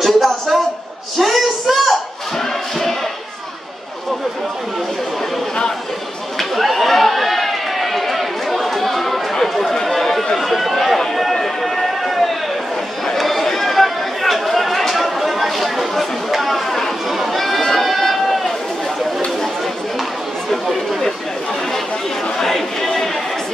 九大山，行四。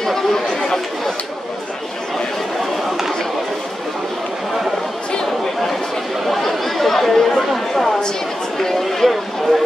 チーム。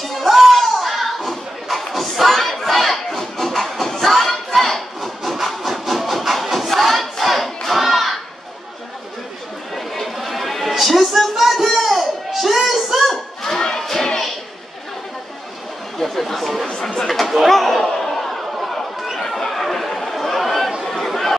she loves